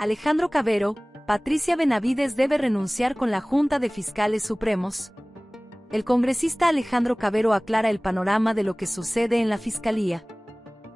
Alejandro Cabero, Patricia Benavides debe renunciar con la Junta de Fiscales Supremos. El congresista Alejandro Cabero aclara el panorama de lo que sucede en la Fiscalía.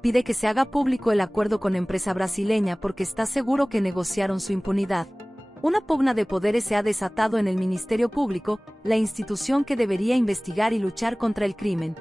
Pide que se haga público el acuerdo con empresa brasileña porque está seguro que negociaron su impunidad. Una pugna de poderes se ha desatado en el Ministerio Público, la institución que debería investigar y luchar contra el crimen.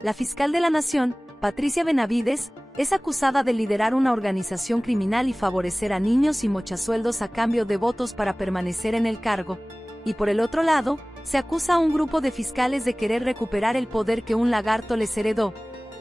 La fiscal de la Nación, Patricia Benavides, es acusada de liderar una organización criminal y favorecer a niños y mochasueldos a cambio de votos para permanecer en el cargo. Y por el otro lado, se acusa a un grupo de fiscales de querer recuperar el poder que un lagarto les heredó.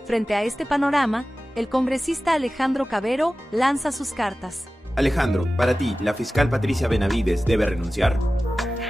Frente a este panorama, el congresista Alejandro Cabero lanza sus cartas. Alejandro, para ti, ¿la fiscal Patricia Benavides debe renunciar?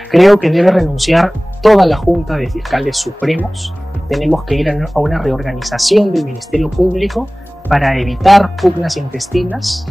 Creo que debe renunciar toda la Junta de Fiscales Supremos. Tenemos que ir a una reorganización del Ministerio Público para evitar pugnas intestinas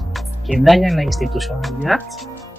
que dañan la institucionalidad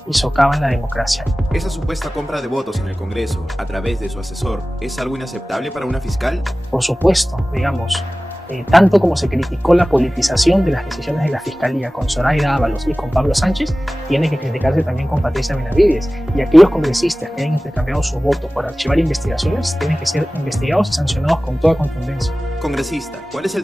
y socavan la democracia. Esa supuesta compra de votos en el Congreso a través de su asesor es algo inaceptable para una fiscal? Por supuesto, digamos, eh, tanto como se criticó la politización de las decisiones de la Fiscalía con Zoraida Ábalos y con Pablo Sánchez, tiene que criticarse también con Patricia Benavides. Y aquellos congresistas que hayan intercambiado su voto por archivar investigaciones tienen que ser investigados y sancionados con toda contundencia. Congresista, ¿cuál es el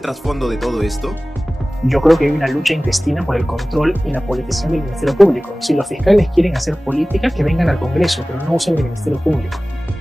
trasfondo de todo esto? Yo creo que hay una lucha intestina por el control y la politización del Ministerio Público. Si los fiscales quieren hacer política, que vengan al Congreso, pero no usen el Ministerio Público.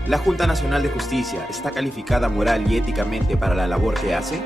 ¿La Junta Nacional de Justicia está calificada moral y éticamente para la labor que hace?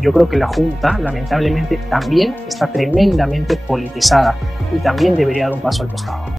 Yo creo que la Junta, lamentablemente, también está tremendamente politizada y también debería dar un paso al costado.